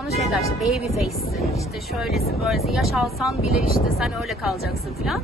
bana şey der işte baby face'sin, işte şöylesin, böylesin, yaş alsan bile işte sen öyle kalacaksın falan.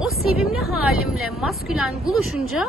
O sevimli halimle maskülen buluşunca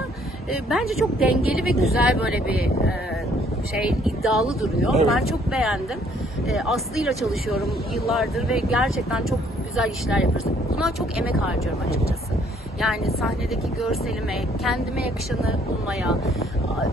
e, bence çok dengeli ve güzel böyle bir e, şey iddialı duruyor. Evet. Ben çok beğendim. E, Aslı'yla çalışıyorum yıllardır ve gerçekten çok güzel işler yapıyoruz. Buna çok emek harcıyorum açıkçası. Yani sahnedeki görselime, kendime yakışanı bulmaya,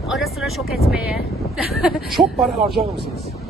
ara sıra şok etmeye. Çok para harcar mısınız?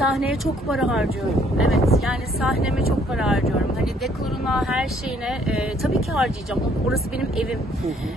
Sahneye çok para harcıyorum. Evet yani sahneme çok para harcıyorum. Hani dekoruna, her şeyine e, tabii ki harcayacağım. Orası benim evim.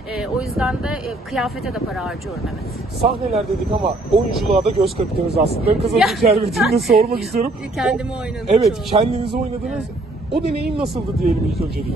E, o yüzden de e, kıyafete de para harcıyorum evet. Sahneler dedik ama oyunculuğa da göz kırptınız aslında. Ya. Kızılcık Şerbeti'nde sormak istiyorum. Kendimi oynadım Evet, çoğu. kendinizi oynadınız. O deneyim nasıldı diyelim ilk öncelikle.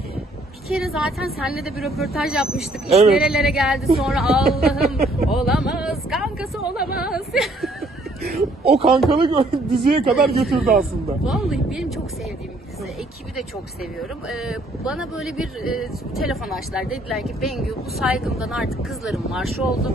Bir kere zaten seninle de bir röportaj yapmıştık. İş Evet. nerelere geldi sonra Allah'ım olamaz, kankası olamaz. O kankalık diziye kadar götürdü aslında. Vallahi benim çok sevdiğim bir dizi. Ekibi de çok seviyorum. Ee, bana böyle bir e, telefon açtılar. Dediler ki Bengü bu saygımdan artık kızların marşı oldu.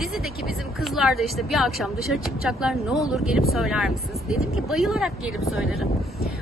Dizideki bizim kızlar da işte bir akşam dışarı çıkacaklar ne olur gelip söyler misiniz? Dedim ki bayılarak gelip söylerim.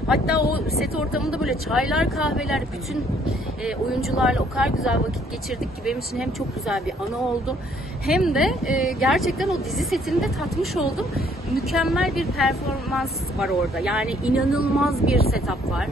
Hatta o set ortamında böyle çaylar kahveler bütün e, oyuncularla o kadar güzel vakit geçirdik ki benim için hem çok güzel bir anı oldu hem de e, gerçekten o dizi setini de tatmış oldum. Mükemmel bir performans var orada. Yani inanılmaz bir setup var.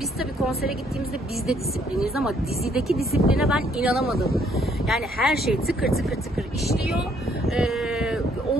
Biz tabii konsere gittiğimizde biz de disipliniz ama dizideki disipline ben inanamadım. Yani her şey tıkır tıkır tıkır işliyor. Ee,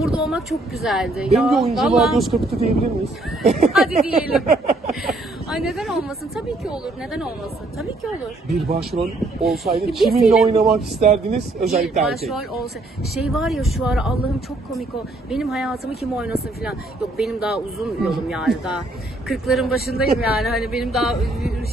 orada olmak çok güzeldi. Benim de oyunculuğa vallahi- göz kırptı diyebilir miyiz? Hadi diyelim. Ay neden olmasın? Tabii ki olur. Neden olmasın? Tabii ki olur. Bir başrol olsaydı Bir kiminle film- oynamak isterdiniz? Özellikle bir erkek. başrol olsa şey var ya şu ara Allah'ım çok komik o benim hayatımı kim oynasın filan yok benim daha uzun yolum yani daha kırkların başındayım yani hani benim daha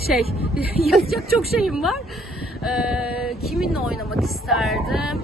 şey yapacak çok şeyim var Ee, kiminle oynamak isterdim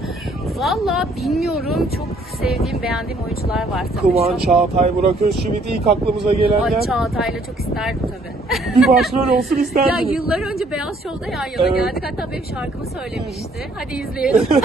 valla bilmiyorum çok sevdiğim beğendiğim oyuncular var tabii Kıvanç, şu an. Çağatay, Burak Özçivit ilk aklımıza gelenler. Ay Çağatay'la çok isterdim tabii. bir başrol olsun Ya isterdiniz. yıllar önce Beyaz Show'da yan yana Evet. geldik. Hatta benim şarkımı söylemişti. Hadi izleyelim.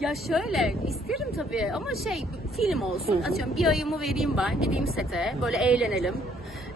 ya şöyle isterim tabii ama şey film olsun. Atıyorum bir ayımı vereyim ben. Gideyim sete. Böyle eğlenelim.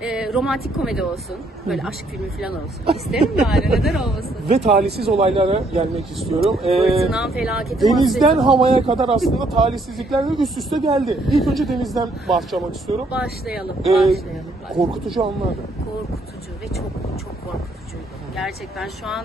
Ee, romantik komedi olsun. Böyle aşk filmi falan olsun. İsterim yani. Neden olmasın? Ve talihsiz olaylara gelmek istiyorum. Ee, Fırtına, felaketi, denizden bahsedin. havaya kadar aslında talihsizlikler de üst üste geldi. İlk önce denizden başlamak istiyorum. Başlayalım. Ee, Başlayalım. korkutucu anlar. korkutucu ve çok çok korkutucuydu. Gerçekten şu an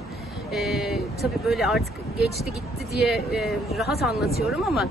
e, tabii böyle artık geçti gitti diye e, rahat anlatıyorum ama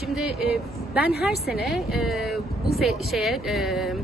şimdi e, ben her sene e, bu fe- şeye e,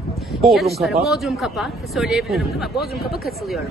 Bodrum yarışlara, Kapa. Bodrum Kapa söyleyebilirim değil mi? Bodrum Kapa katılıyorum.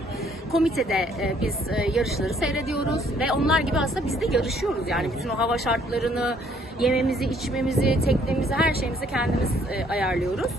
Komitede e, biz e, yarışları seyrediyoruz ve onlar gibi aslında biz de yarışıyoruz yani bütün o hava şartlarını, yememizi, içmemizi, teknemizi, her şeyimizi kendimiz e, ayarlıyoruz.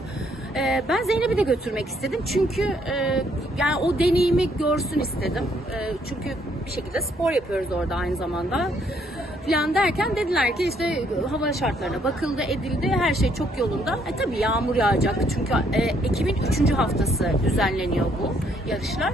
E, ben Zeynep'i de götürmek istedim çünkü e, yani o deneyimi görsün istedim. E, çünkü bir şekilde spor yapıyoruz orada aynı zamanda falan derken dediler ki işte hava şartlarına bakıldı edildi her şey çok yolunda. E tabii yağmur yağacak çünkü e, Ekim'in 3. haftası düzenleniyor bu yarışlar.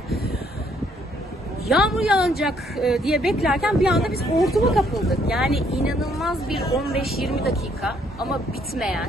Yağmur yağacak e, diye beklerken bir anda biz hortuma kapıldık. Yani inanılmaz bir 15-20 dakika ama bitmeyen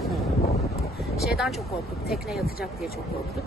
şeyden çok korktuk. Tekne yatacak diye çok korktuk.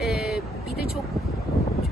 Ee, bir de çok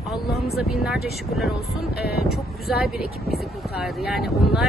Allah'ımıza binlerce şükürler olsun. Ee, çok güzel bir ekip bizi kurtardı. Yani onlar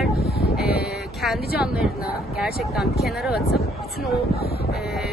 e, kendi canlarını gerçekten bir kenara atıp bütün o e,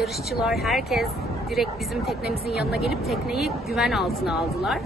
yarışçılar, herkes direkt bizim teknemizin yanına gelip tekneyi güven altına aldılar.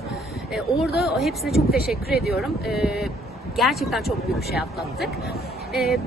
Ee, orada hepsine çok teşekkür ediyorum. Ee, gerçekten çok büyük bir şey atlattık. Ee,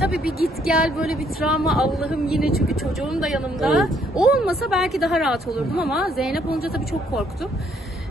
tabii bir git gel böyle bir travma Allah'ım yine çünkü çocuğum da yanımda. Evet. O olmasa belki daha rahat olurdum ama Zeynep olunca tabii çok korktum.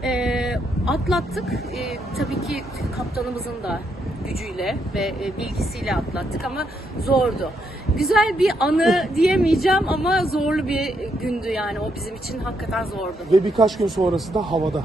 Ee, atlattık. Ee, tabii ki kaptanımızın da gücüyle ve e, bilgisiyle atlattık ama zordu. Güzel bir anı diyemeyeceğim ama zorlu bir gündü yani o bizim için hakikaten zordu. Ve birkaç gün sonrası da havada.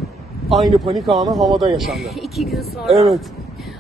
Aynı panik anı havada yaşandı. İki gün sonra. Evet.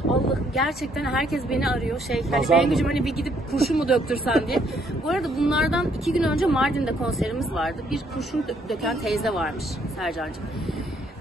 Allah gerçekten herkes beni arıyor şey hani Nazar mı? Bengücüm hani bir gidip kurşun mu döktürsen diye. Bu arada bunlardan iki gün önce Mardin'de konserimiz vardı. Bir kurşun dö- döken teyze varmış Sercan'cığım.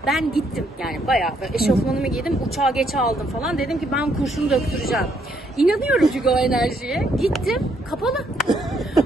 Ben gittim yani bayağı böyle eşofmanımı giydim uçağa geç aldım falan dedim ki ben kurşun döktüreceğim. İnanıyorum çünkü o enerjiye. Gittim kapalı.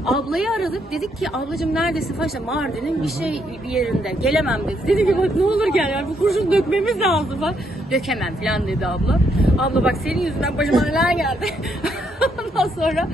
Ablayı aradık. Dedik ki ablacığım neredesin. İşte Mardin'in bir şey bir yerinde. Gelemem dedi. Dedi ki bak ne olur gel yani bu kurşun dökmemiz lazım bak. Dökemem falan dedi abla. Abla bak senin yüzünden başıma neler geldi. Ondan sonra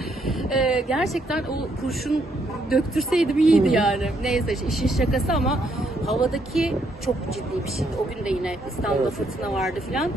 e, gerçekten o kurşun döktürseydim iyiydi yani. Neyse işin şakası ama havadaki çok ciddi bir şeydi. O gün de yine İstanbul'da fırtına vardı filan.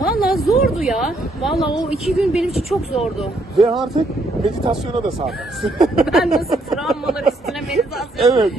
Valla zordu ya. Valla o iki gün benim için çok zordu. Ve artık meditasyona da sardınız. Ben nasıl travmalar üstüne meditasyon. evet.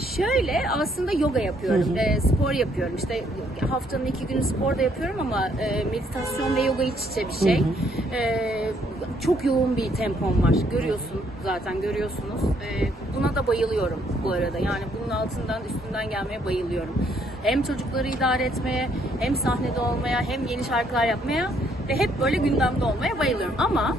Şöyle aslında yoga yapıyorum, e, spor yapıyorum. İşte haftanın iki günü spor da yapıyorum ama e, meditasyon ve yoga iç içe bir şey. E, çok yoğun bir tempom var. Görüyorsun zaten görüyorsunuz. E, buna da bayılıyorum bu arada. Yani bunun altından üstünden gelmeye bayılıyorum. Hem çocukları idare etmeye, hem sahnede olmaya, hem yeni şarkılar yapmaya ve hep böyle gündemde olmaya bayılıyorum. Ama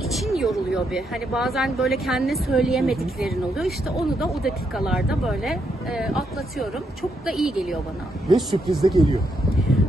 için yoruluyor bir. Hani bazen böyle kendine söyleyemediklerin oluyor. İşte onu da o dakikalarda böyle e, atlatıyorum. Çok da iyi geliyor bana. Ve sürpriz de geliyor.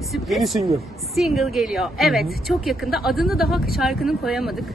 Sürpriz Yeni single. single geliyor. Evet, çok yakında. Adını daha şarkının koyamadık.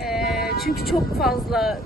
E, çünkü çok fazla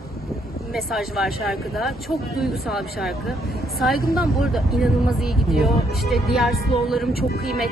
mesaj var şarkıda. Çok duygusal bir şarkı. Saygımdan bu arada inanılmaz iyi gidiyor. İşte diğer slowlarım çok kıymet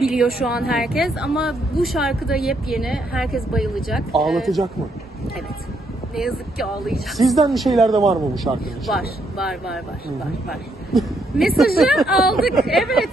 biliyor şu an herkes ama bu şarkıda yepyeni herkes bayılacak. Ağlatacak mı? Ee, evet. Ne yazık ki ağlayacak. Sizden bir şeyler de var mı bu şarkının içinde? Var, var, var, var, var, var. Mesajı aldık, evet.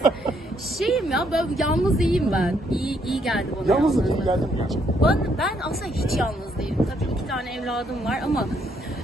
Şeyim ya, ben yalnız iyiyim ben. İyi, iyi geldi bana. Yalnızlık iyi geldi mi gerçekten? Ben, ben aslında hiç yalnız değilim. Tabii iki tane evladım var ama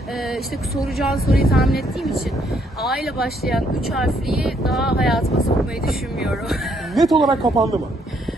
e, işte soracağın soruyu tahmin ettiğim için aile başlayan üç harfliyi daha hayatıma sokmayı düşünmüyorum. Net olarak kapandı mı?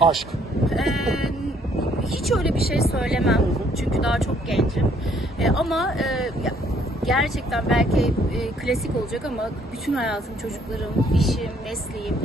Aşk. Ee, hiç öyle bir şey söylemem çünkü daha çok gencim. Ee, ama e, ya- gerçekten belki e, klasik olacak ama bütün hayatım çocuklarım, işim, mesleğim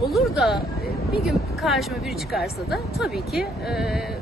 olur da e, bir gün karşıma biri çıkarsa da tabii ki e,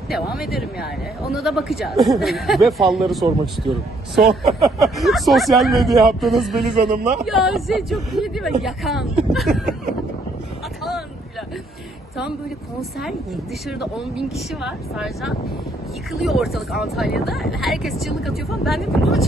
devam ederim yani. Ona da bakacağız. Ve falları sormak istiyorum. So Sosyal medya yaptınız Beliz Hanım'la. ya şey çok iyi değil mi? Yakan. Atan. Tam böyle konser dışarıda 10 bin kişi var sadece yıkılıyor ortalık Antalya'da herkes çığlık atıyor falan ben dedim bunu ee,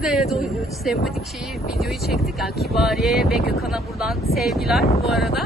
biz de evet o sempatik şeyi videoyu çektik yani Kibariye ve Gökhan'a buradan sevgiler bu arada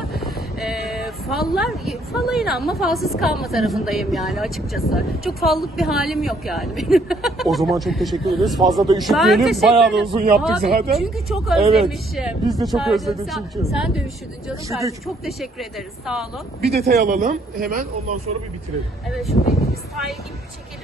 ee, fallar falla inanma falsız kalma tarafındayım yani açıkçası çok fallık bir halim yok yani benim O zaman çok teşekkür ederiz. Fazla da üşütmeyelim. Bayağı da uzun yaptık Abi, zaten. Çünkü çok Evet, özlemişim. biz de çok Sen- özledik sen, çünkü. Sen de üşüdün canım Üşüdük. kardeşim. Çok teşekkür ederiz. Sağ olun. Bir detay alalım. Hemen ondan sonra bir bitirelim. Evet şu bir style gibi çekelim.